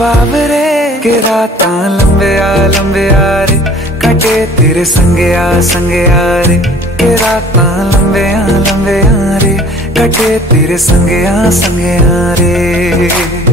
बाबरे के रात लंबे आ लंबे आ रे, कटे तेरे संगे आ रे, के रात लंबे आ लंबे आ रे, कटे तेरे संगे आ संगे आ रे।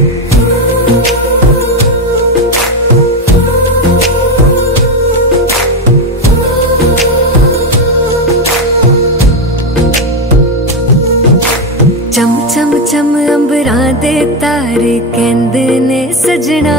ਦੇ ਤਾਰੇ ਕਹਿੰਦੇ ਨੇ ਸਜਣਾ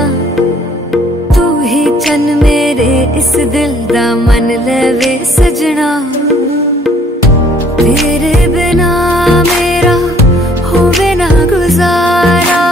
ਤੂੰ ਹੀ ਚੰਨ ਮੇਰੇ ਇਸ ਦਿਲ ਦਾ ਮਨ ਲਵੇ ਸਜਣਾ ਤੇਰੇ ਬਿਨਾ ਮੇਰਾ ਹੋਵੇ ਨਾ ਗੁਜ਼ਾਰਾ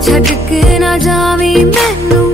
ਛੱਡ ਕੇ ਨਾ ਜਾਵੀਂ ਮੈਨੂੰ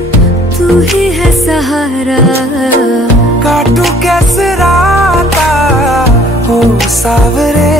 ਤੂੰ ਹੀ ਹੈ ਸਹਾਰਾ ਕਾਟੂ ਕੈਸੇ ਰਾਤਾ ਹੋ ਸਾਵਰੇ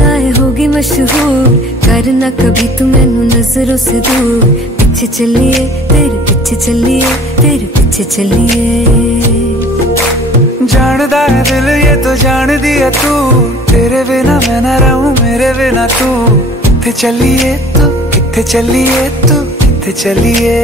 होगी मशहूर। करना कभी तू मैनू नज़रों से दूर। पीछे चलिए तेरे पीछे चलिए तेरे पीछे चलिए। जानदा है दिल ये तो जान दिया तू। तेरे बिना मैं ना रहूँ, मेरे बिना तू। किथे चलिए तू किथे चलिए तू किथे चलिए।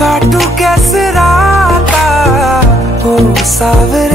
काटू कैसे राता हो सावरे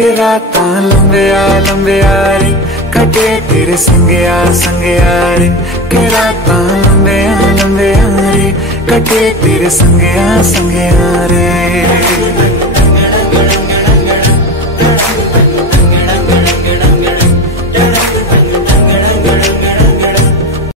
के राता लंबिया लंबिया रे। कटे तेरे संगया संगया रे। के राता लंबिया लंबिया रे। कटे तेरे संगया संगया रे।